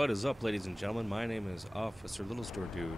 What is up, ladies and gentlemen? My name is Officer Little Store Dude.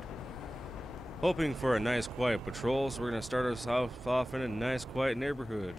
Hoping for a nice, quiet patrol, so we're going to start us off in a nice, quiet neighborhood.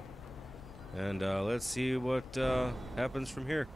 And uh, let's see what uh, happens from here.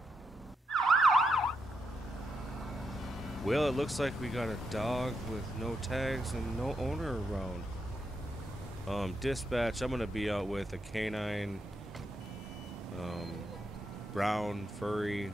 Well, it looks like we got a dog with no tags and no owner around. Um, dispatch, I'm going to be out with a canine, um, brown, furry,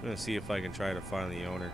I'm gonna see if I can try to find the owner.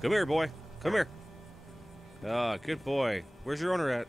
Come here, boy. Come here. Ah, good boy. Where's your owner at?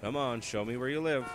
Come on, show me where you live.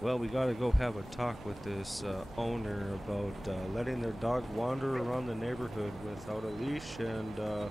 Well, we gotta go have a talk with this uh, owner about uh, letting their dog wander around the neighborhood without a leash and uh,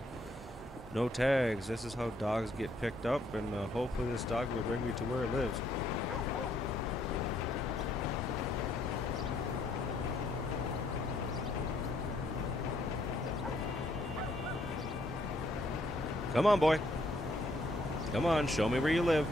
no tags. This is how dogs get picked up, and uh, hopefully this dog will bring me to where it lives. Come on, boy. Come on, show me where you live.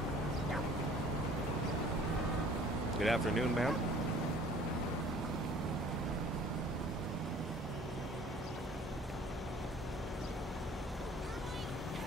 Good afternoon, ma'am.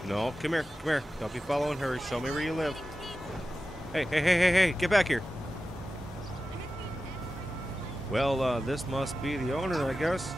No, come here, come here. Don't be following her. Show me where you live. Hey, hey, hey, hey, hey, get back here. Well, uh, this must be the owner, I guess.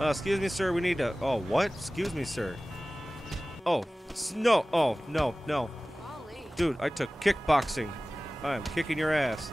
Uh, excuse me, sir, we need to... Oh, what? Excuse me, sir. Oh, no, oh, no, no. Dude, I took kickboxing. I am kicking your ass.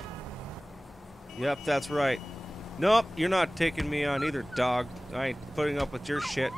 Yep, that's right. Nope, you're not taking me on either, dog. I ain't putting up with your shit.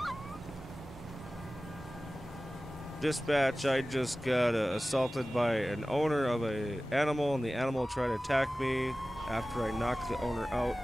Dispatch, I just got uh, assaulted by an owner of a animal, and the animal tried to attack me after I knocked the owner out.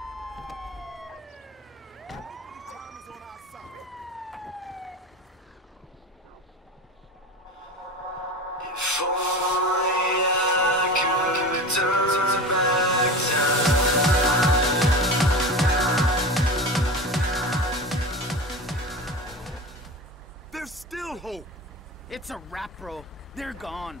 It's a wrap, bro. They're gone.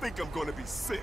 Think I'm gonna be sick.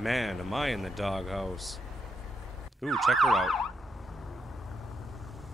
Man, am I in the doghouse. Ooh, check her out.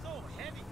So heavy.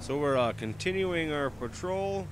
So we're uh, continuing our patrol.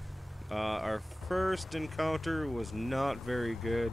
Uh, our first encounter was not very good.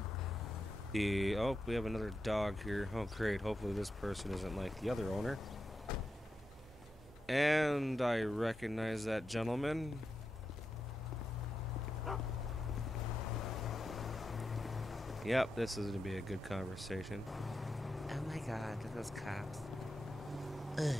The oh, we have another dog here. Oh, great. Hopefully this person isn't like the other owner. And I recognize that gentleman. Yep, this is to be a good conversation. Oh my god, look at those cops. Hey,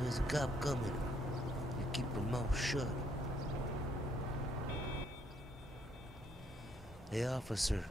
there's a cop coming. You keep your mouth shut. Hey, officer.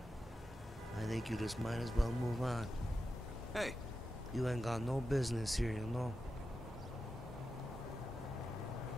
I think you just might as well move on. Hey. You ain't got no business here, you know.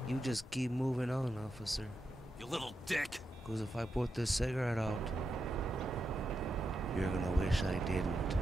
You just keep moving on, officer. You little dick. Because if I put this cigarette out, you're gonna wish I didn't.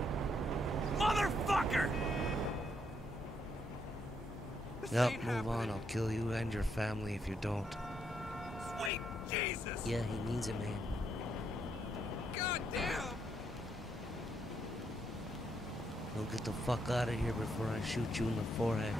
Motherfucker! Yep, move on. I'll kill you and your family if you don't. Sweet Jesus! Yeah, he needs it, man. God damn! Don't get the fuck out of here before I shoot you in the forehead.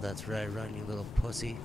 That's right, run, you little pussy.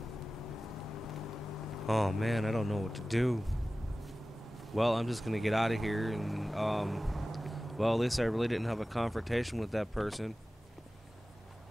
Oh man, I don't know what to do. Well, I'm just gonna get out of here and um well at least I really didn't have a confrontation with that person.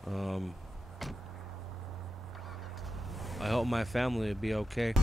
Um I hope my family will be okay.